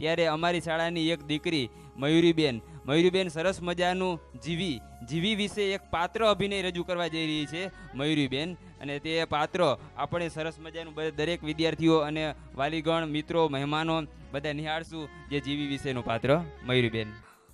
ત્યારે અમારી શાળાની એક દીકરી મયુરીબેન. મયુરીબેન સરસ મજાનું જીવી જીવી વિશે એક પાત્ર અભિનય રજૂ કરવા જઈ રહી છે મયુરીબેન. અને તે પાત્ર આપણે સરસ મજાનું બધા દરેક વિદ્યાર્થીઓ અને વાલીગણ, મિત્રો, મહેમાનો બધા નિહાળશું જે જીવી વિશેનું પાત્ર મયુરીબેન.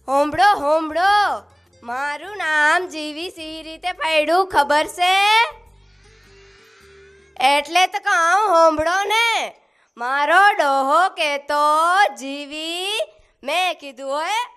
હોમડો હોમડો મારું નામ જીવી સી રીતે પડ્યું, ખબર છે? એટલે તો કહું હોમડો ને મારો ડોહો કેતો જીવી, મેં કીધું હોય.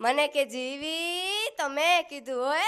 મને કે, જીવી તો મેં કીધું હોય.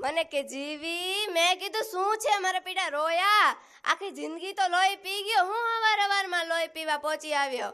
મને કે, જીવી, મેં કીધું, શું છે મારા પીડા રોયા? આખી જિંદગી તો લોહી પી ગયો, હું અવાર અવારમાં લોહી પીવા પહોંચી આવ્યો.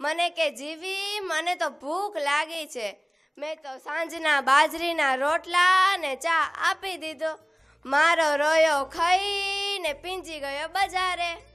મને કે, જીવી, મને તો ભૂખ લાગી છે. મેં તો સાંજના બાજરીના રોટલા ને ચા આપી દીધો. મારો રોયો ખાઈને પીંજી ગયો બજારે.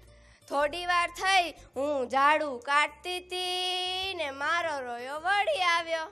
થોડી વાર થઈ, હું ઝાડુ કાઢતી હતી ને મારો રોયો વળી આવ્યો.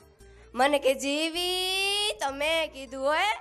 મને કે, જીવી તો મેં કીધું હોય.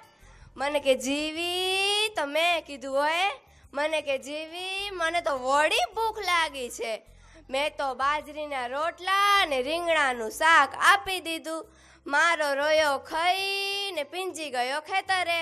મને કે, જીવી તો મેં કીધું હોય. મને કે, જીવી, મને તો વળી ભૂખ લાગી છે. મેં તો બાજરીના રોટલા ને રીંગણાનું શાક આપી દીધું. મારો રોયો ખાઈને પીંજી ગયો ખેતરે.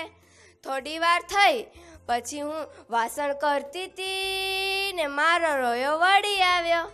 થોડી વાર થઈ, પછી હું વાસણ કરતી હતી ને મારો રોયો વળી આવ્યો.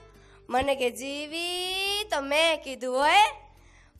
મને કે, જીવી, તો મેં કીધું હોય.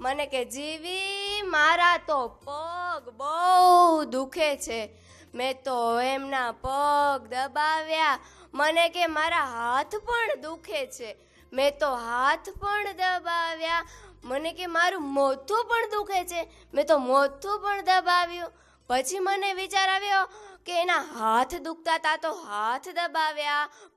મને કે, જીવી, મારા તો પગ બહુ દુખે છે. મેં તો એમના પગ દબાવ્યા. મને કે, મારા હાથ પણ દુખે છે. મેં તો હાથ પણ દબાવ્યા. મને કે, મારું મોથું પણ દુખે છે. મેં તો મોથું પણ દબાવ્યું. પછી મને વિચાર આવ્યો કે એના હાથ દુખતા હતા તો હાથ દબાવ્યા,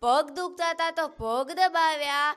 પગ દુખતા હતા તો પગ દબાવ્યા.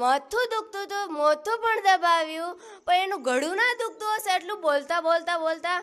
માથું દુખતું હતું મોથું પણ દબાવ્યું, પણ એનું ગળું ના દુખતું હશે એટલું બોલતા બોલતા બોલતા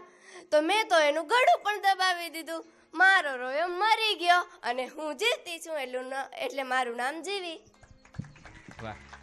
તો મેં તો એનું ગળું પણ દબાવી દીધું. મારો રોયો મરી ગયો અને હું જીતી છું એટલું એટલે મારું નામ જીવી.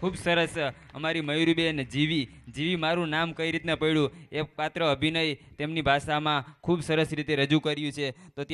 ખૂબ સરસ અમારી મયુરીબેન જીવી જીવી મારું નામ કઈ રીતના પડ્યું એ પાત્ર અભિનય તેમની ભાષામાં ખૂબ સરસ રીતે રજૂ કર્યું છે. તો